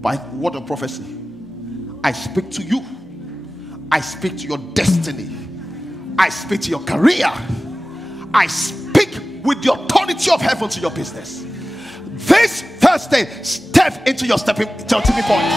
by word of prophecy. I speak to you. I speak to your destiny. I speak to your career. I speak with the authority of heaven to your business. This Thursday, step into your stepping your tipping point.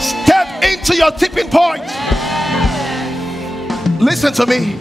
Step into your tipping point. Listen to me.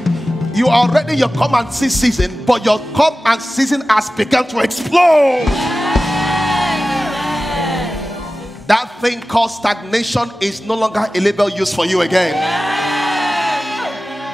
You are already your come and see season, but your come and season has begun to explode. That thing called stagnation is no longer a label used for you again.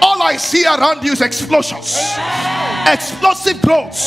All I see around you is explosions, explosive growth,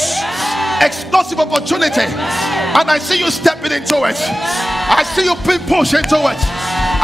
explosive opportunity, and I see you stepping into it. I see you being pushed into it.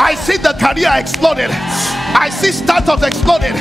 I see the career exploding. I see startups exploding.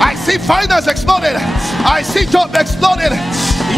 I see finance exploding. I see job exploding.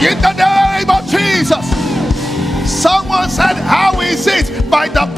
In the name of Jesus. Someone said, How is it? By the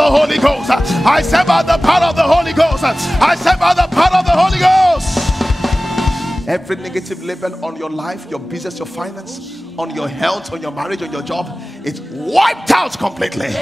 the Holy Ghost. I said, By the power of the Holy Ghost. I said, By the power of the Holy Ghost. Every negative label on your life, your business, your finance, on your health, on your marriage, on your job, it's wiped out completely.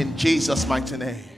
In Jesus' mighty name.